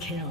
kill.